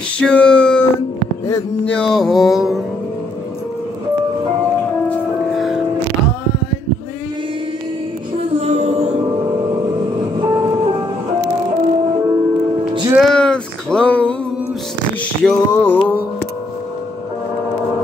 should have known I'd leave alone just close to shore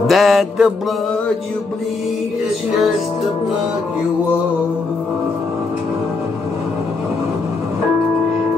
that the blood you bleed is just the blood you owe.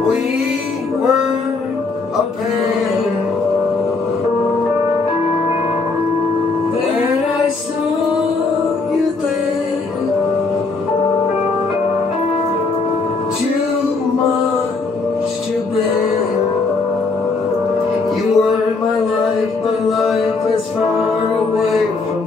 We were a pair.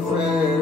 Fair.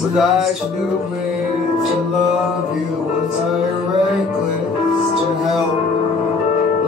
Was I stupid to love you? Was I reckless to help?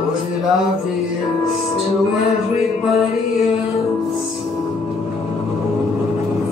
Was it obvious to everybody else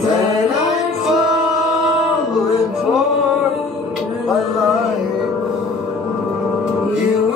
that I'm falling for my life? You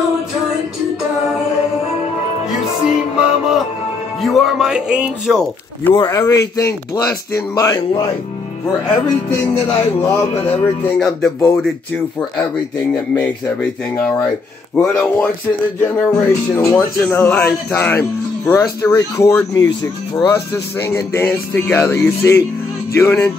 no time to die. You see, Mama, you are my angel. You are everything blessed in my life. For everything that I love and everything I'm devoted to, for everything that makes everything alright. What a once in a generation, once in a lifetime, for us to record music, for us to sing and dance together. You see, June in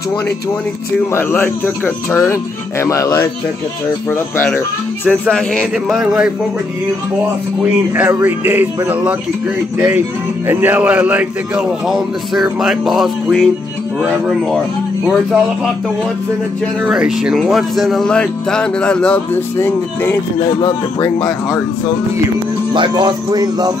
2022, my life took a turn, and my life took a turn for the better. Since I handed my life over to you, boss queen, every day's been a lucky, great day. And now I like to go home to serve my boss queen forevermore. For it's all about the once in a generation, once in a lifetime that I love to sing, to dance, and I love to bring my heart and soul to you. My boss queen, love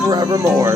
forevermore.